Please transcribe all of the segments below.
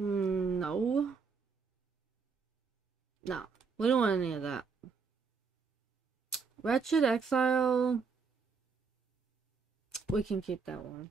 Mm, no. No, we don't want any of that. Wretched Exile. We can keep that one.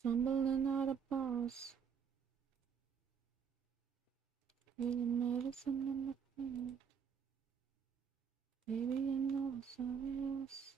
Stumbling out of boss. With medicine in the pain. Baby, you know it's obvious.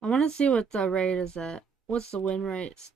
I want to see what the rate is at. What's the win rate?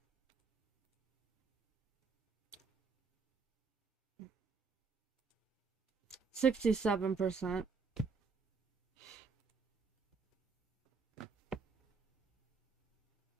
Sixty-seven percent.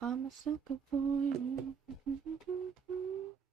I'm a sucker for you.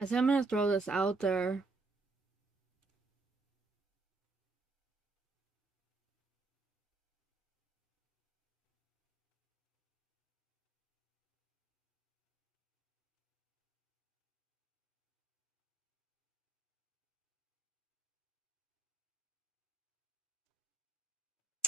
I think I'm gonna throw this out there.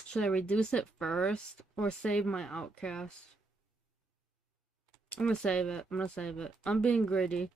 Should I reduce it first or save my outcast? I'm gonna save it. I'm gonna save it. I'm being greedy.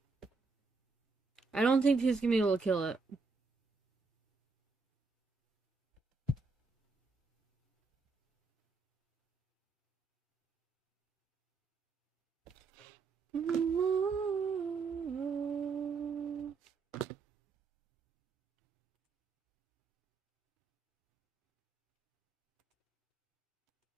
I don't think he's gonna be able to kill it.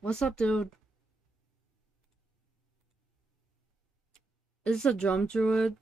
What's up, dude? Is a drum druid?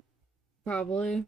Probably.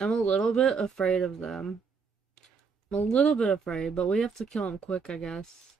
I'm a little bit afraid of them. I'm a little bit afraid, but we have to kill him quick, I guess.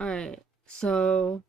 Alright, so...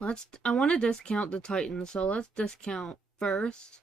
Let's... I want to discount the Titan, so let's discount first.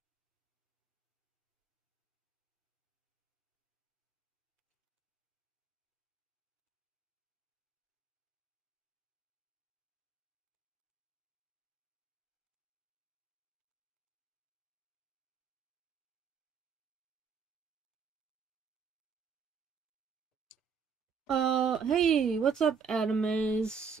Uh, hey, what's up, Adames?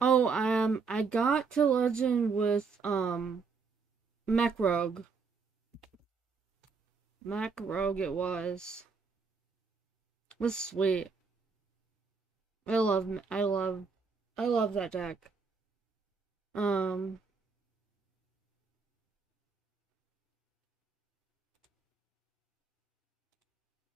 Oh, um, I got to Legend with, um. Mech Rogue it was. It was sweet. I love, I love, I love that deck. Um...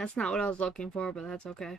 That's not what I was looking for, but that's okay.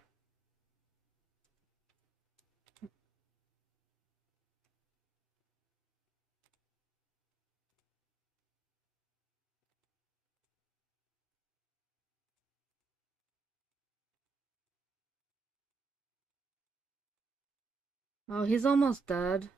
Oh, he's almost dead.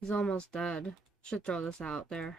He's almost dead. Should throw this out there.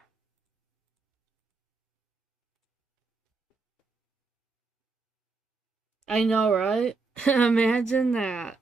I know, right? Imagine that.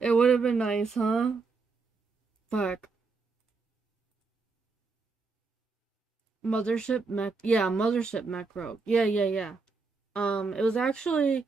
It would have been nice, huh? Fuck. Mothership Mech. Yeah, Mothership Mech Rogue. Yeah, yeah, yeah. Um, it was actually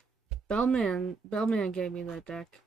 Bellman Bellman gave me that deck.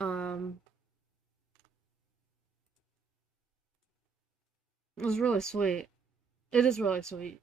Um It was really sweet. It is really sweet.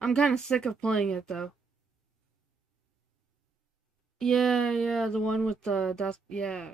I'm kind of sick of playing it though. Yeah, yeah, the one with the that's yeah.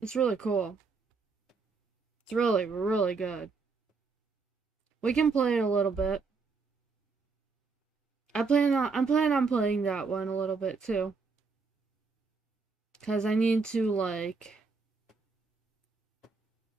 It's really cool. It's really, really good. We can play it a little bit. I plan on I'm planning on playing that one a little bit too. Cause I need to like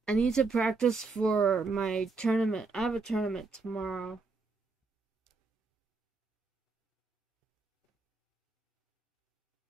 I need to practice for my tournament. I have a tournament tomorrow.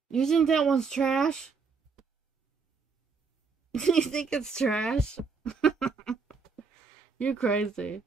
You think that one's trash? you think it's trash? You're crazy.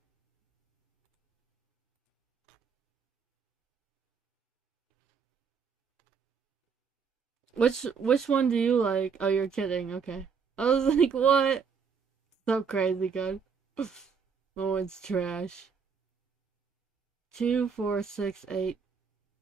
Which which one do you like? Oh, you're kidding. Okay. I was like, what? So crazy, God. oh, it's trash. Two, four, six, eight,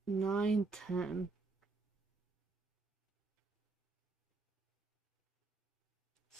nine, ten.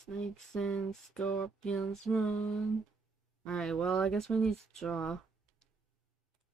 Snakes and scorpions run. Alright, well, I guess we need to draw.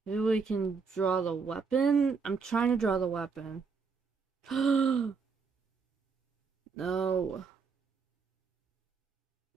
Maybe we can draw the weapon? I'm trying to draw the weapon. no.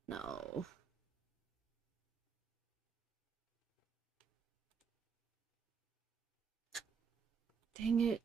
No. Dang it.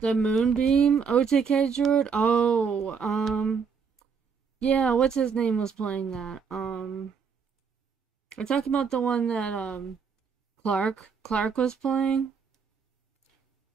The Moonbeam OTK Druid? Oh, um, yeah, what's his name was playing that? Um, we're talking about the one that, um, Clark, Clark was playing?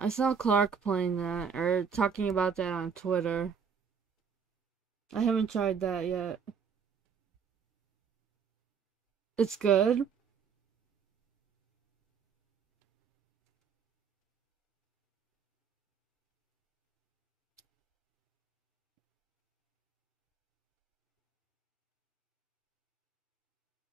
I saw Clark playing that, or talking about that on Twitter. I haven't tried that yet. It's good?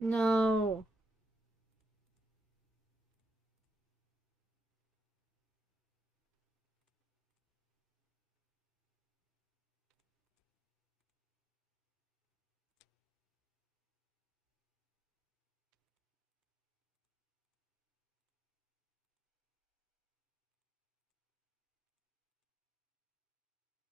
No.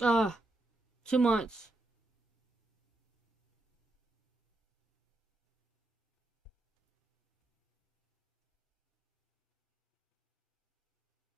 Ah, too much.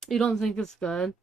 You don't think it's good?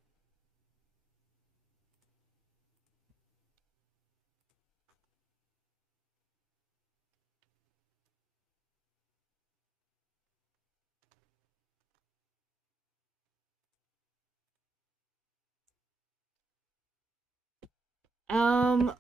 Um,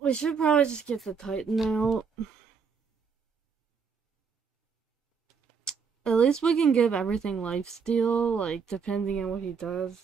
we should probably just get the Titan out. At least we can give everything life steal, like, depending on what he does.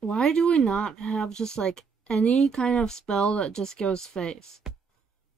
Why do we not have just, like, any kind of spell that just goes face?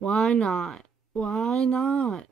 Why not? Why not?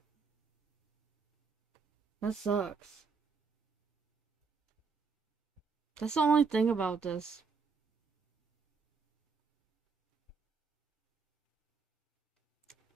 That sucks. That's the only thing about this.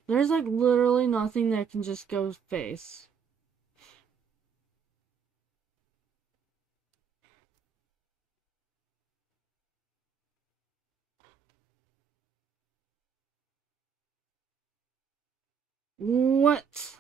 There's like literally nothing that can just go face. What?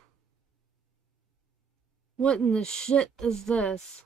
What in the shit is this?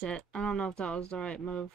Shit, I don't know if that was the right move.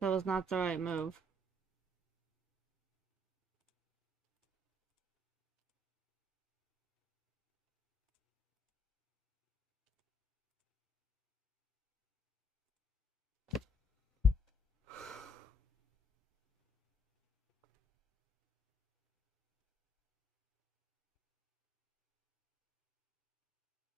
That was not the right move.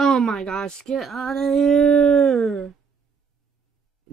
Oh my gosh, get out of here!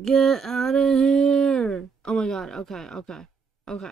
Get out of here! Oh my god, okay, okay, okay.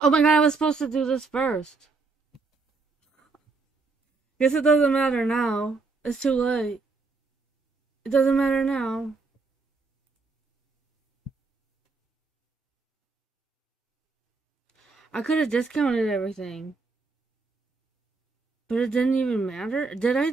Oh my god, I was supposed to do this first. Guess it doesn't matter now. It's too late. It doesn't matter now. I could have discounted everything. But it didn't even matter? Did I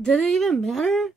Did it even matter?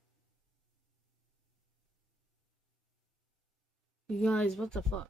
You guys, what the fuck?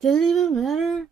Did it even matter?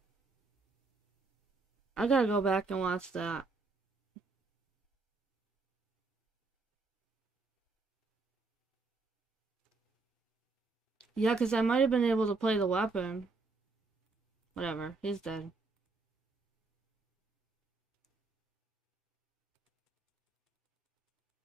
I gotta go back and watch that. Yeah, because I might have been able to play the weapon. Whatever, he's dead.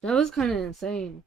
That was kind of insane.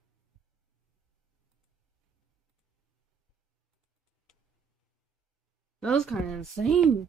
That was kind of insane.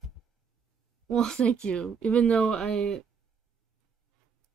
Well, thank you. Even though I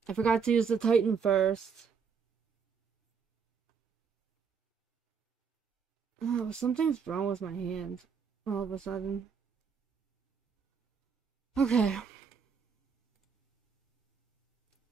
I forgot to use the Titan first. Oh, something's wrong with my hand all of a sudden. Okay.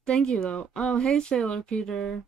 Thank you, though. Oh, hey, Sailor Peter.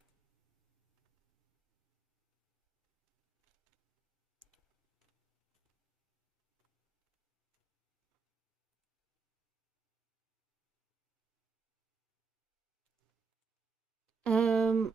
Um.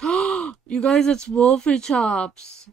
you guys, it's Wolfie Chops.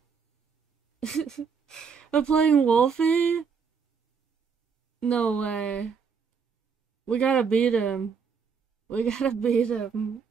We're playing Wolfie? No way. We gotta beat him. We gotta beat him.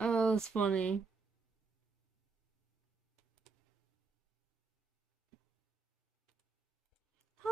Oh, that's funny. we get here? You should know so.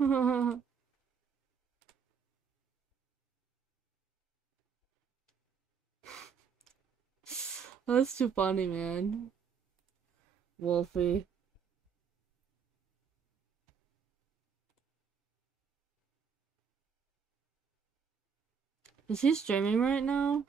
That's too funny, man. Wolfie. Is he streaming right now?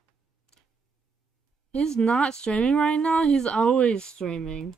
He's not streaming right now. He's always streaming.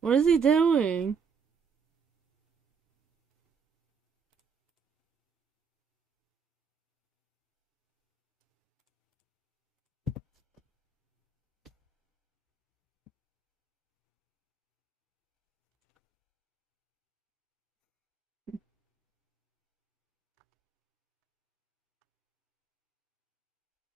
What is he doing?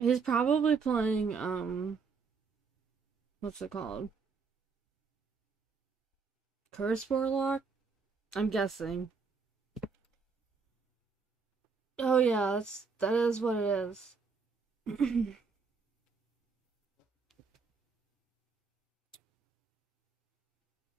He's probably playing, um, what's it called? Curse Warlock? I'm guessing. Oh yeah, that's, that is what it is.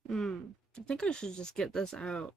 Hmm, I think I should just get this out.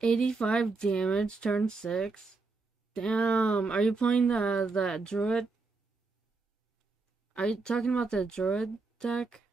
85 damage, turn 6. Damn, are you playing the, the druid? Are you talking about the druid deck?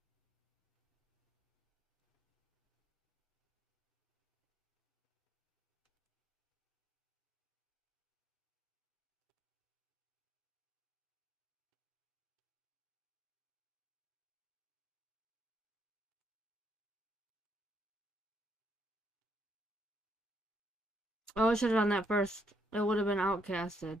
Oh, I should have done that first. It would have been outcasted.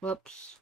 Whoops.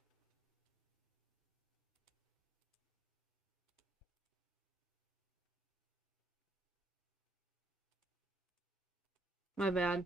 My bad.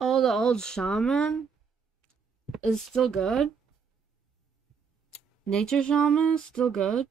Oh, the old shaman is still good. Nature shaman is still good.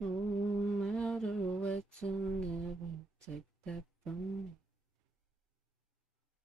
No matter what, you'll never take that from me.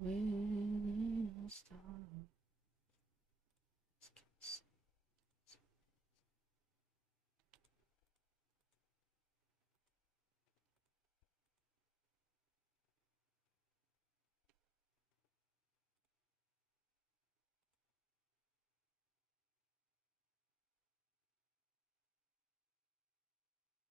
When I start.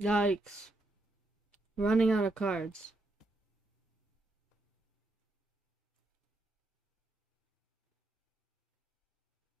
Yikes. Running out of cards.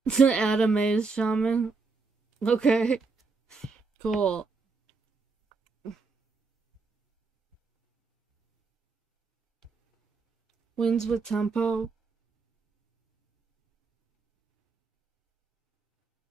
Adamaze shaman. Okay. Cool. Wins with tempo.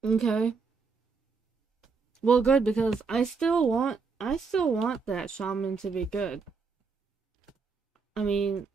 Okay. Well, good because I still want I still want that shaman to be good. I mean,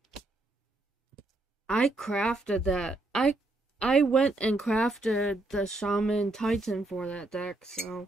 I crafted that. I I went and crafted the shaman titan for that deck, so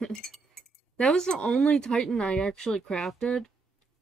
that was the only titan I actually crafted.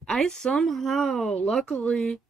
I somehow luckily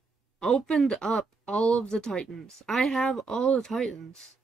opened up all of the titans. I have all the titans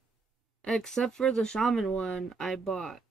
except for the shaman one I bought.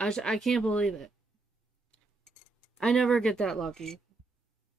I, I can't believe it. I never get that lucky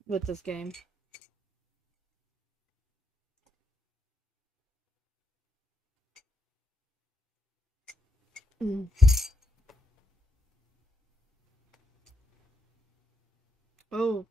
with this game. Mm. Oh.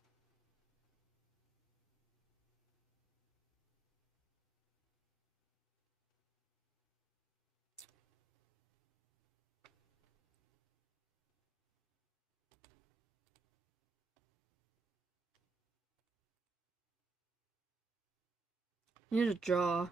I need to draw.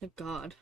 Thank God.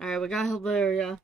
Alright, we got Halveria.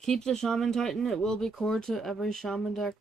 Keep the Shaman Titan. It will be core to every Shaman deck.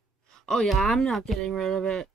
Oh yeah, I'm not getting rid of it.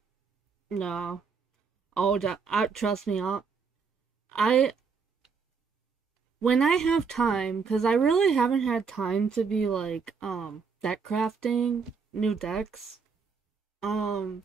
No. Oh, I, uh, trust me, I'll, I when I have time, because I really haven't had time to be like, um, deck crafting new decks. Um,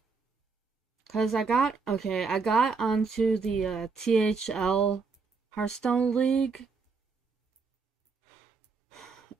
because I got, okay, I got onto the uh, THL Hearthstone League.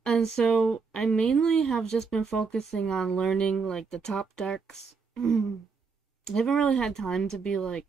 And so I mainly have just been focusing on learning like the top decks. I haven't really had time to be like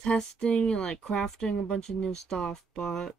testing and like crafting a bunch of new stuff, but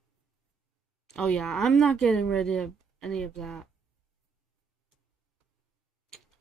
Oh yeah, I'm not getting rid of any of that.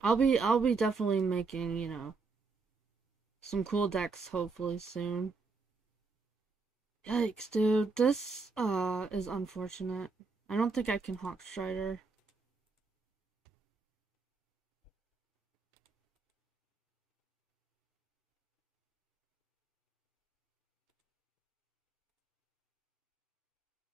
I'll be I'll be definitely making, you know, some cool decks hopefully soon. Yikes, dude. This uh is unfortunate. I don't think I can Hawkstrider.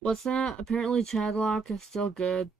What's that? Apparently Chadlock is still good.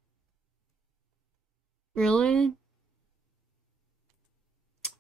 Really?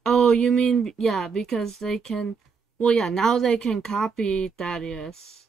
Oh, you mean, yeah, because they can, well, yeah, now they can copy Thaddius.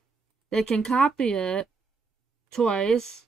They can copy it twice.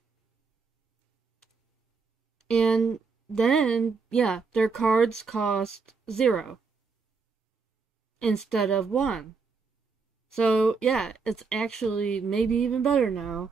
And then, yeah, their cards cost zero instead of one. So, yeah, it's actually maybe even better now.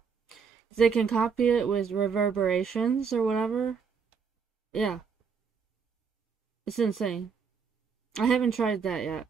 They can copy it with reverberations or whatever. Yeah. It's insane. I haven't tried that yet.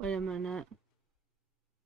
Wait a minute.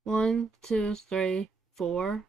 One, two, three, four.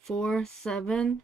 Four, seven.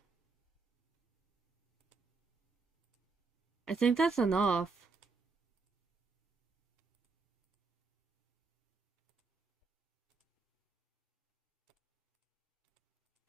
I think that's enough.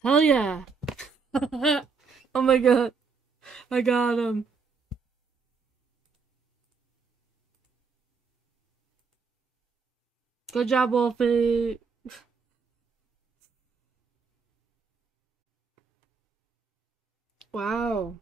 Hell yeah! oh my god. I got him. Good job, Wolfie. wow.